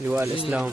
لواء الإسلام.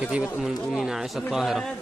كتيبة أم المؤمنين عائشة الطاهرة.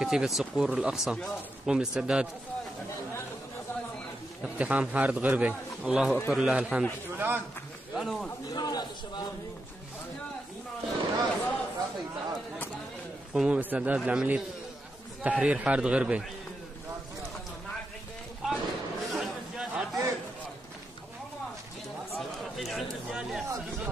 كتيبة صقور الأقصى. قوم الاستعداد. اقتحام حارة غربة الله أكبر لله الحمد. قوموا باستعداد لعملية تحرير حارة غربة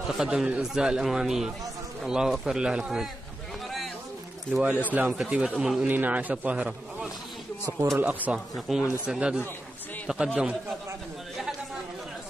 تقدم للأجزاء الأمامية الله أكبر لله الحمد لواء الإسلام كتيبة أم المؤمنين عائشة الطاهرة. صقور الأقصى يقومون باستعداد التقدم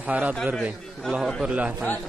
حارات غربة الله أكبر لله الحمد